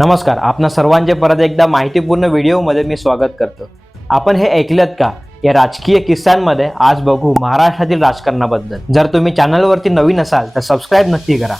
नमस्कार आपणा सर्वांचे परत एकदा माहितीपूर्ण व्हिडिओमध्ये मी स्वागत करतो. आपण हे ऐकलत का? या राजकीय किस्सांमध्ये आज बघू महाराष्ट्रातील राजकारणाबद्दल. जर तुम्ही चॅनलवरती नवीन असाल तर सबस्क्राईब नक्की करा.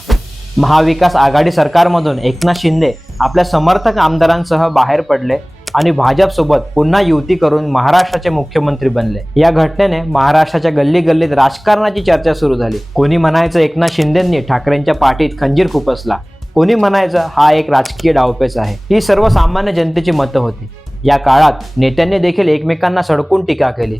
महाविकास आघाडी सरकारमधून एकनाथ शिंदे आपल्या समर्थक आमदारांसह बाहेर पडले आणि भाजपसोबत पुन्हा युती करून महाराष्ट्राचे मुख्यमंत्री बनले. या घटनेने महाराष्ट्राच्या गल्ली गल्लीत राजकारणाची चर्चा सुरू झाली. कोणी म्हणायचं एकनाथ शिंदेंनी ठाकरेंच्या पाठीत खंजीर खुपसला? कोणी म्हणायचं हा एक राजकीय डावपेच आहे. ही सर्वसामान्य जनतेची मतं होती. या काळात नेत्यांनी देखील एकमेकांना सडकून टीका केली.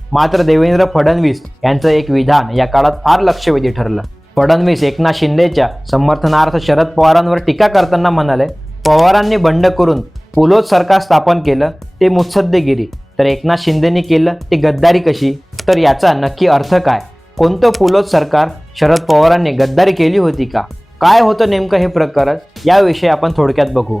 मात्र देवेंद्र फडणवीस यांचं एक विधान या काळात फार लक्षवेधी ठरलं. फडणवीस एकनाथ शिंदेच्या समर्थनार्थ शरद पवारांवर टीका करताना म्हणाले पवारांनी बंड करून पुलोत सरकार स्थापन केलं ते मुत्सद्देगिरी. तर एकनाथ शिंदेनी केलं ते गद्दारी कशी? तर याचा नक्की अर्थ काय? कोणतं पुलोत सरकार शरद पवारांनी गद्दारी केली होती का? काय होतं नेमकं हे प्रकरण याविषयी आपण थोडक्यात बघू.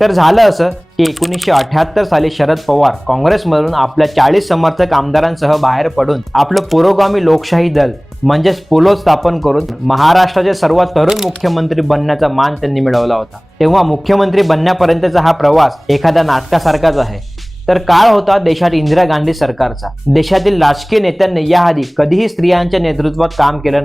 तर झालं असं की एकोणीसशे अठ्याहत्तर साली शरद पवार काँग्रेसमधून आपल्या चाळीस समर्थक आमदारांसह बाहेर पडून आपलं पुरोगामी लोकशाही दल म्हणजेच पुलो स्थापन करून महाराष्ट्राचे सर्वात तरुण मुख्यमंत्री बनण्याचा मान त्यांनी मिळवला होता. तेव्हा मुख्यमंत्री बनण्यापर्यंतचा हा प्रवास एखाद्या नाटकासारखाच आहे. तर काळ होता देशात इंदिरा गांधी सरकारचा. देशातील राजकीय नेत्यांनी याआधी कधीही स्त्रियांच्या नेतृत्वात काम केलं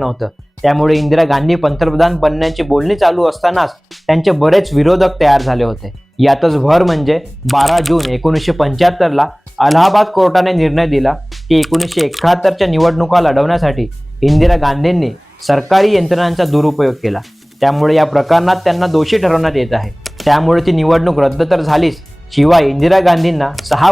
नव्हतं. त्यामुळे इंदिरा गांधी पंतप्रधान बनण्याची बोलणी चालू असतानाच त्यांचे बरेच विरोधक तयार झाले होते. यातच भर म्हणजे बारा जून एकोणीसशे पंच्याहत्तरला अलाहाबाद कोर्टाने निर्णय दिला की एकोणीसशे एकाहत्तरच्या निवडणुका लढवण्यासाठी इंदिरा गांधींनी सरकारी यंत्रणांचा दुरुपयोग केला. त्यामुळे या प्रकरणात त्यांना दोषी ठरवण्यात येत आहे. त्यामुळे ती निवडणूक रद्द तर झालीच शिवाय इंदिरा गांधींना सहा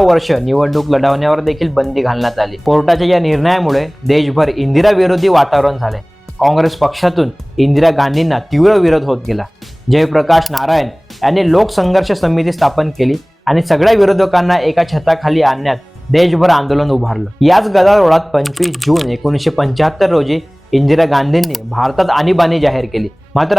वर्ष निवडणूक लढवण्यावर देखील बंदी घालण्यात आली. कोर्टाच्या या निर्णयामुळे देशभर इंदिरा विरोधी वातावरण झाले. काँग्रेस पक्षातून इंदिरा गांधींना तीव्र विरोध होत गेला. जयप्रकाश नारायण यांनी लोकसंघर्ष समिती स्थापन केली आणि सगळ्या विरोधकांना एका छताखाली आणण्यात देशभर आंदोलन उभारलं. याच गदारोळात पंचवीस जून एकोणीसशे पंच्याहत्तर रोजी इंदिरा गांधींनी भारतात आणीबाणी जाहीर केली. मात्र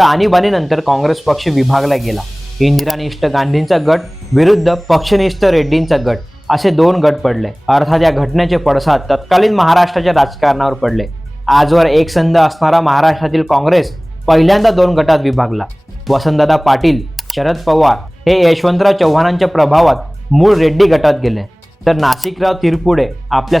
आणीबाणीनंतर काँग्रेस पक्ष विभागला गेला. इंदिरानिष्ठ गांधींचा गट विरुद्ध पक्षनिष्ठ रेड्डींचा गट असे दोन गट पडले. अर्थात या घटनेचे पडसाद तत्कालीन महाराष्ट्राच्या राजकारणावर पडले. आजवर एक संध असणारा महाराष्ट्रातील काँग्रेस पहिल्यांदा दोन गटात विभागला. वसंतदादा पाटील शरद पवार हे यशवंतराव चव्हाणांच्या प्रभावात मूळ रेड्डी गटात गेले. तर नाशिकराव तिरपुडे आपल्या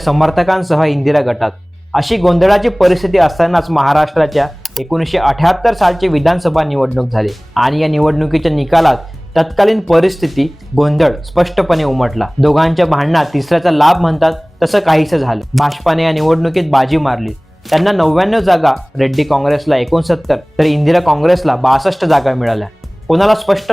समर्थकांसह इंदिरा गटात. अशी गोंधळाची परिस्थिती असतानाच महाराष्ट्राच्या एकोणीसशे अठ्याहत्तर सालची विधानसभा निवडणूक झाली. आणि या निवडणुकीच्या निकालात तत्कालीन परिस्थिती गोंधळ स्पष्टपणे उमटला. दोघांच्या भांडणात तिसऱ्याचा लाभ म्हणतात तसं काहीसं झालं. भाजपाने या निवडणुकीत बाजी मारली. त्यांना नव्याण्णव जागा रेड्डी काँग्रेसला एकोणसत्तर तर इंदिरा काँग्रेसला बासष्ट जागा मिळाल्या. कोणाला स्पष्ट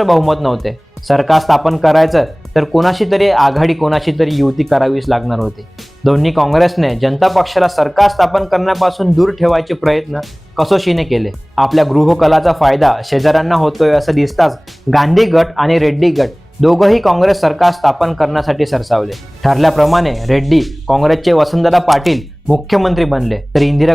बहुमत नव्हते. सरकार स्थापन करायचं तर कोणाशी तरी आघाडी कोणाशी तरी युती करावीच लागणार होती. दोन्ही काँग्रेसने जनता पक्षाला सरकार स्थापन करण्यापासून दूर ठेवायचे प्रयत्न कसोशीने केले. आपल्या गृहकलाचा फायदा शेजाऱ्यांना होतोय असं दिसताच गांधी गट आणि रेड्डी गट दोघंही काँग्रेस सरकार स्थापन करण्यासाठी सरसावले. ठरल्याप्रमाणे रेड्डी काँग्रेसचे वसंतदादा पाटील मुख्यमंत्री बनले तर इंदिरा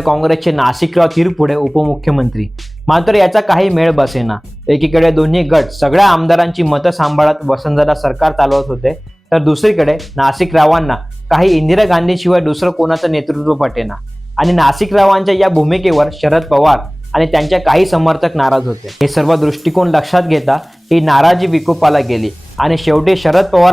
काँग्रेसचे नाशिकराव तिरपुडे उपमुख्यमंत्री. मात्र याचा काही मेळ बसेना. एकीकडे दोन्ही गट सगळ्या आमदारांची मतं सांभाळत वसंतदादा सरकार चालवत होते तर दुसरीकडे नाशिकरावांना काही इंदिरा गांधीशिवाय दुसरं कोणाचं नेतृत्व पटेना. आणि नाशिकरावांच्या या भूमिकेवर शरद पवार आणि त्यांच्या काही समर्थक नाराज होते. हे सर्व दृष्टिकोन लक्षात घेता ही नाराजी विकोपाला गेली. आणि शेवटी शरद पवार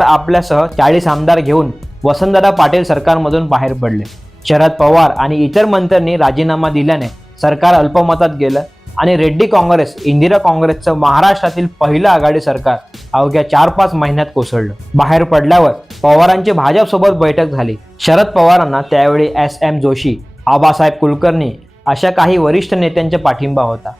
आपल्यासह चाळीस आमदार घेऊन वसंतदादा पाटील सरकारमधून बाहेर पडले. शरद पवार आणि इतर मंत्र्यांनी राजीनामा दिल्याने सरकार अल्पमतात गेलं. आणि रेड्डी काँग्रेस इंदिरा काँग्रेसचं महाराष्ट्रातील पहिलं आघाडी सरकार अवघ्या चार पाच महिन्यात कोसळलं. बाहेर पडल्यावर पवारांची भाजपसोबत बैठक झाली. शरद पवारांना त्यावेळी एस. एम. जोशी आबासाहेब कुलकर्णी अशा काही वरिष्ठ नेत्यांचा पाठिंबा होता.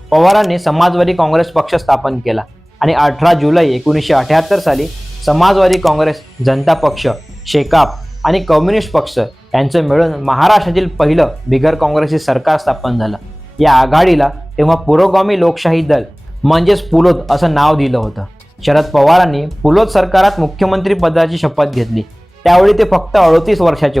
पवारांनी समाजवादी काँग्रेस पक्ष स्थापन केला आणि अठरा जुलै एकोणीसशे अठ्याहत्तर साली समाजवादी काँग्रेस जनता पक्ष शेकाप आणि कम्युनिस्ट पक्ष यांचं मिळून महाराष्ट्रातील पहिलं बिगर काँग्रेसी सरकार स्थापन झालं. या आघाडीला तेव्हा पुरोगामी लोकशाही दल म्हणजेच पुलोद असं नाव दिलं होतं. शरद पवारांनी पुलोद सरकारात मुख्यमंत्री पदाची शपथ घेतली. त्यावेळी ते फक्त अडतीस वर्षाचे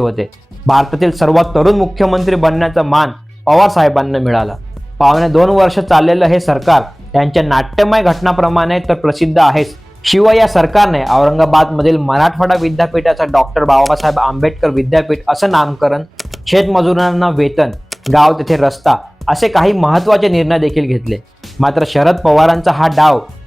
होते. भारतातील सर्वात तरुण मुख्यमंत्री बनण्याचा मान पवार साहेबांना मिळाला. पावणे दोन वर्ष चाललेलं हे सरकार त्यांच्या नाट्यमय घटनाप्रमाणे तर प्रसिद्ध आहेच. शिवाय या सरकारने औरंगाबादमधील मराठवाडा विद्यापीठाचा डॉक्टर बाबासाहेब आंबेडकर विद्यापीठ असं नामकरण शेतमजुरांना वेतन गाव तेथे रस्ता असे काही महत्त्वाचे निर्णय देखील घेतले. मात्र शरद पवारांचा हा डाव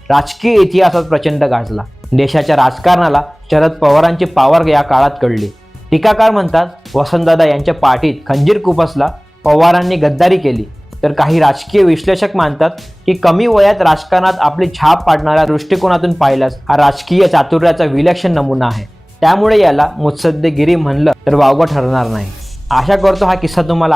राजकीय इतिहासात प्रचंड गाजला. देशाच्या राजकारणाला शरद पवारांची पावर या काळात कळली. टीकाकार म्हणतात वसंतदादा यांच्या पाठीत खंजीर कुपसला पवारांनी गद्दारी केली. तर काही राजकीय विश्लेषक मानतात की कमी वयात राजकारणात आपली छाप पाडणाऱ्या दृष्टिकोनातून पाहिल्यास हा राजकीय चातुर्याचा विलक्षण नमुना आहे. त्यामुळे याला मुत्सद्देगिरी म्हणलं तर वावगं ठरणार नाही. आशा करतो हा किस्सा तुम्हाला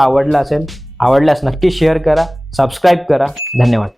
आवडला असेल. आवडल्यास नक्की शेअर करा सबस्क्राईब करा. धन्यवाद.